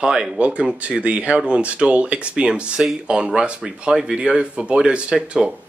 Hi, welcome to the how to install XBMC on Raspberry Pi video for Boydo's Tech Talk.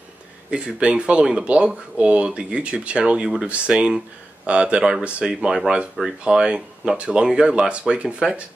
If you've been following the blog or the YouTube channel you would have seen uh, that I received my Raspberry Pi not too long ago, last week in fact.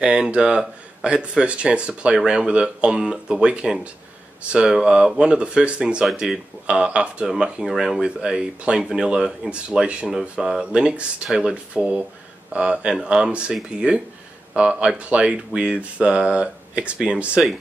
And uh, I had the first chance to play around with it on the weekend. So uh, one of the first things I did uh, after mucking around with a plain vanilla installation of uh, Linux tailored for uh, an ARM CPU uh, I played with uh, XBMC.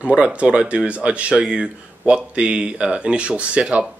And what I thought I'd do is I'd show you what the uh, initial setup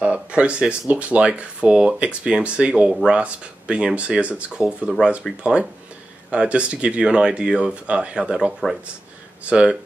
uh, process looked like for XBMC or RASP BMC as it's called for the Raspberry Pi, uh, just to give you an idea of uh, how that operates. So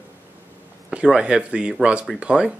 here I have the Raspberry Pi.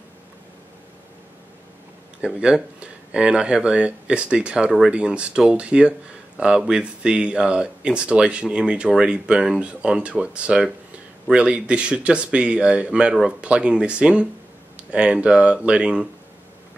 There we go. And I have a SD card already installed here uh, with the uh, installation image already burned onto it. So really this should just be a matter of plugging this in and uh, letting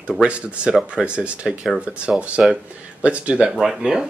the rest of the setup process take care of itself. So let's do that right now.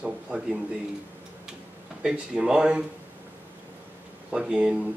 So I'll plug in the HDMI, plug in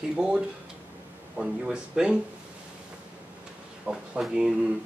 keyboard on USB. I'll plug in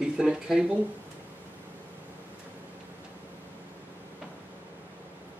Ethernet cable.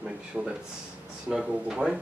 Make sure that's snug all the way.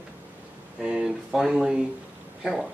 And finally, power.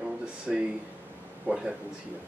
And we'll just see what happens here.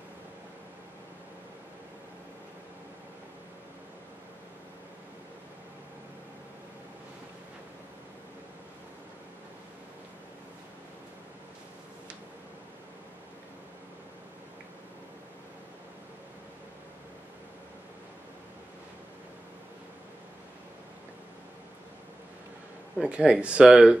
Okay, so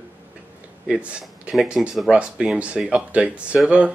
it's connecting to the RaspBMC update server.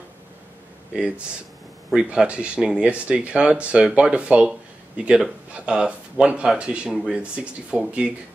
It's repartitioning the SD card. So by default, you get a uh, one partition with 64 gig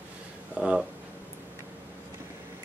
uh,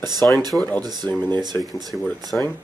assigned to it. I'll just zoom in there so you can see what it's saying.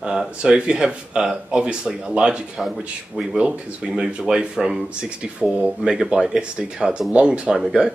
Uh, so if you have uh, obviously a larger card, which we will because we moved away from 64 megabyte SD cards a long time ago,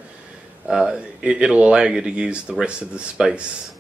uh, it, will allow you to use the rest of the space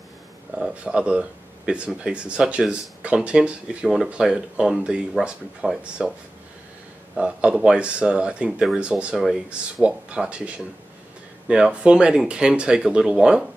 uh, for other bits and pieces, such as content if you want to play it on the Raspberry Pi itself. Uh, otherwise, I think there is also a swap partition. Now, formatting can take a little while.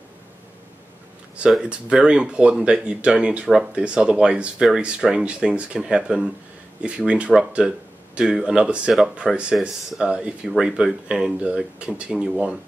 So it's very important that you don't interrupt this, otherwise very strange things can happen if you interrupt it, do another setup process uh, if you reboot and uh, continue on.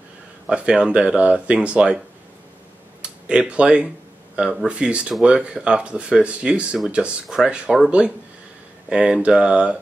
I found that uh, things like AirPlay uh, refused to work after the first use, it would just crash horribly and uh,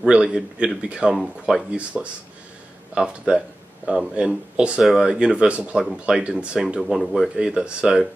really it, would become quite useless after that. Um, and also, uh, Universal Plug and Play didn't seem to want to work either. So,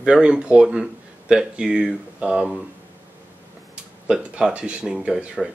very important that you um, let the partitioning go through.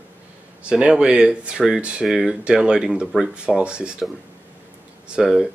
So now we're through to downloading the root file system. So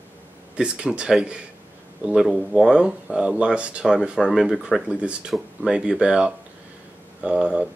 this can take a little while. Uh, last time, if I remember correctly, this took maybe about uh,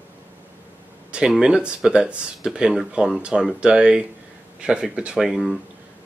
10 minutes, but that's dependent upon time of day, traffic between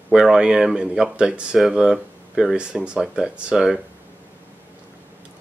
where I am and the update server, various things like that. So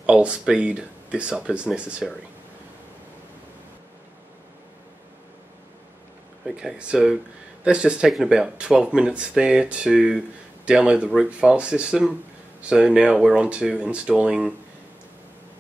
I'll speed this up as necessary. Okay, so that's just taken about 12 minutes there to download the root file system. So now we're on to installing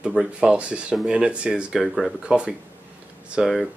the root file system and it says go grab a coffee. So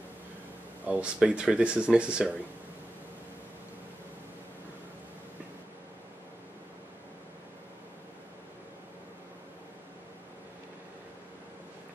I'll speed through this as necessary.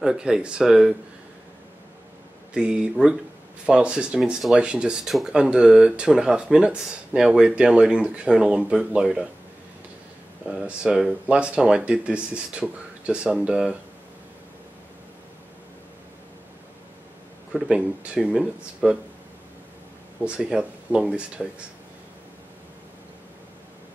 Okay, so the root file system installation just took under two and a half minutes. Now we're downloading the kernel and bootloader. Uh, so last time I did this, this took just under, could have been two minutes, but we'll see how long this takes.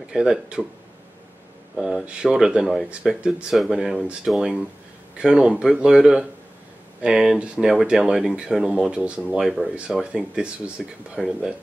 Okay, that took uh, shorter than I expected. So we're now installing kernel and bootloader, and now we're downloading kernel modules and libraries. So I think this was the component that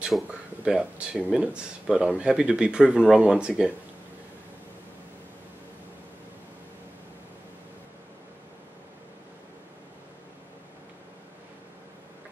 took about two minutes, but I'm happy to be proven wrong once again.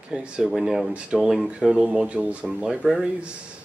Okay, so we're now installing kernel modules and libraries.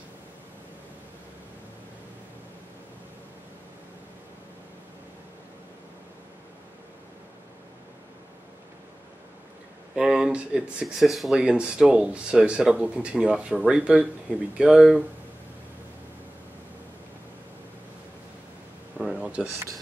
And it's successfully installed, so setup will continue after a reboot. Here we go. Alright, I'll just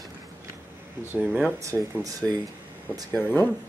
zoom out so you can see what's going on.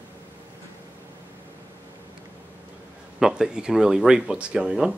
Not that you can really read what's going on.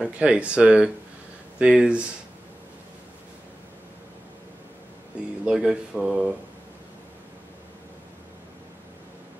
Okay, so there's the logo for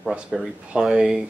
Raspberry Pi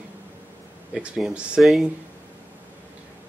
XBMC,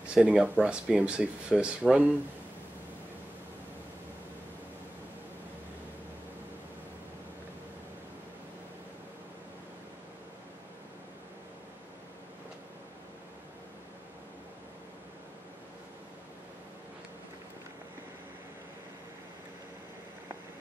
setting up RaspBMC for first run.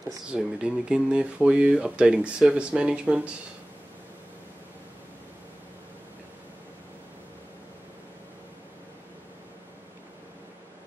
Let's zoom it in again there for you. Updating service management.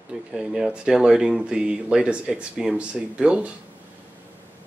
Okay, now it's downloading the latest XBMC build.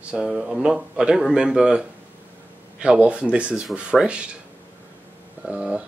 So I'm not, I don't remember how often this is refreshed, uh,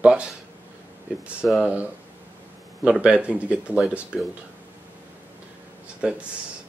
but it's uh, not a bad thing to get the latest build. So that's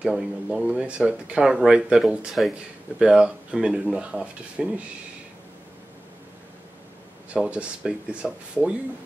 going along there. So at the current rate, that'll take about a minute and a half to finish. So I'll just speed this up for you.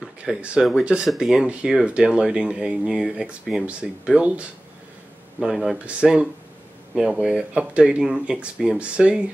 Okay, so we're just at the end here of downloading a new XBMC build, 99%. Now we're updating XBMC.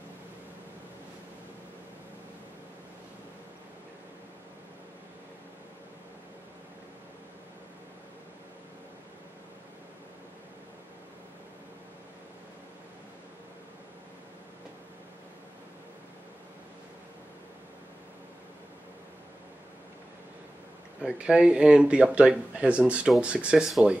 Okay, and the update has installed successfully.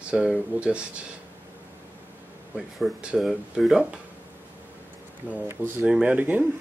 So we'll just wait for it to boot up. And I'll zoom out again.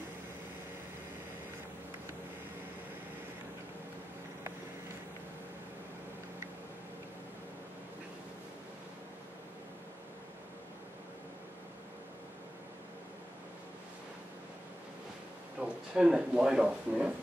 I'll turn that light off now.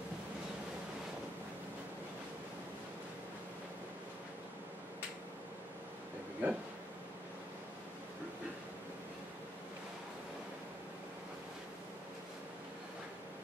There we go.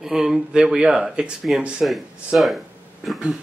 And there we are, XBMC. So,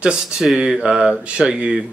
just to uh, show you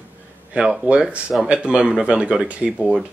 how it works, um, at the moment I've only got a keyboard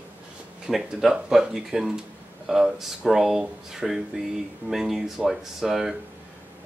connected up, but you can uh, scroll through the menus like so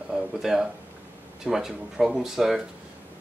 uh, without too much of a problem. So,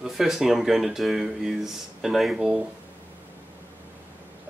the first thing I'm going to do is enable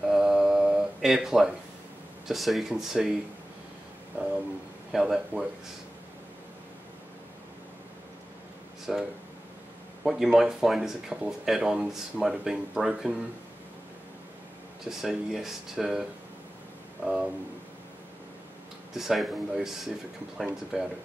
uh, AirPlay, just so you can see um, how that works. So what you might find is a couple of add-ons might have been broken. Just say yes to um, disabling those if it complains about it.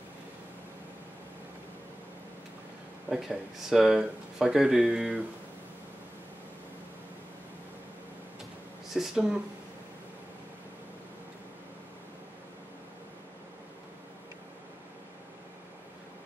Okay, so if I go to System,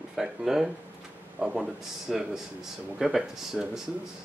in fact no, I wanted services, so we'll go back to services.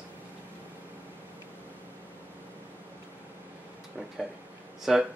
Okay, so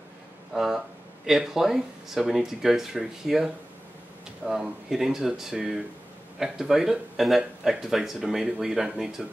uh, AirPlay, so we need to go through here, um, hit enter to activate it, and that activates it immediately. You don't need to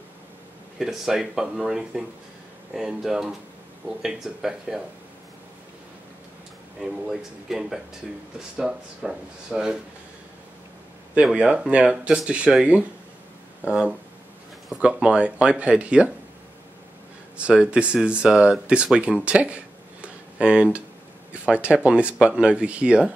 hit a save button or anything. And um, we'll exit back out. And we'll exit again back to the start screen. So there we are. Now, just to show you, um, I've got my iPad here. So this is uh, This Week in Tech. And if I tap on this button over here,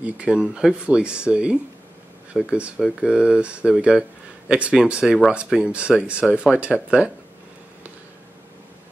you can hopefully see, focus, focus, there we go, XBMC, RaspBMC. So if I tap that,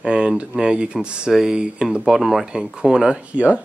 and now you can see in the bottom right hand corner here,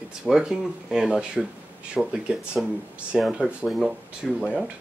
it's working and I should shortly get some sound, hopefully not too loud.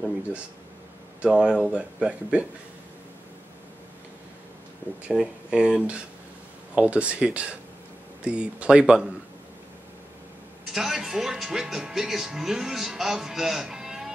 Let me just dial that back a bit. Okay, and I'll just hit the play button. It's time for Twit, the biggest news of the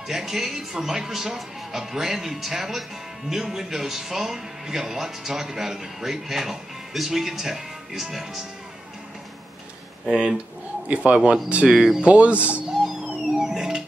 decade for Microsoft. A brand new tablet, new Windows Phone. We got a lot to talk about in a great panel. This Week in Tech is next. And if I want to pause, Nick.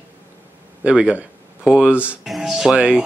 there we go. Pause, play.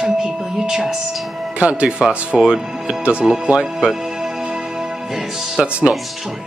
From people you trust. Can't do fast forward, it doesn't look like, but This that's not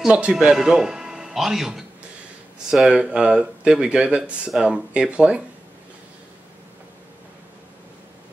not too bad at all. Audio. So uh, there we go. That's um, AirPlay.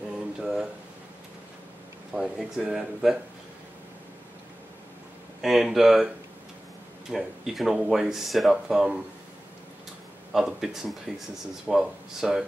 And uh, I exit out of that, and uh, you you can always set up um, other bits and pieces as well. So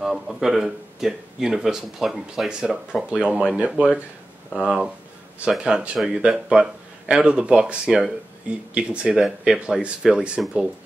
um, I've got to get universal plug and play set up properly on my network, um, so I can't show you that. But out of the box, you know, you, you can see that AirPlay is fairly simple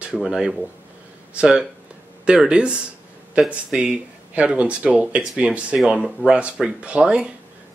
to enable. So there it is. That's the how to install XBMC on Raspberry Pi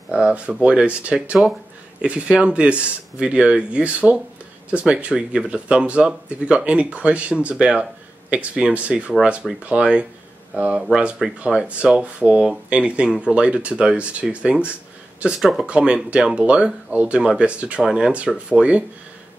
uh, for Boydo's Tech Talk. If you found this video useful, just make sure you give it a thumbs up. If you've got any questions about XBMC for Raspberry Pi, uh, Raspberry Pi itself, or anything related to those two things, just drop a comment down below. I'll do my best to try and answer it for you.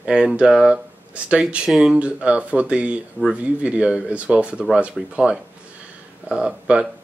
And uh, stay tuned uh, for the review video as well for the Raspberry Pi. Uh, but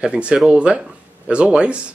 having said all of that, as always,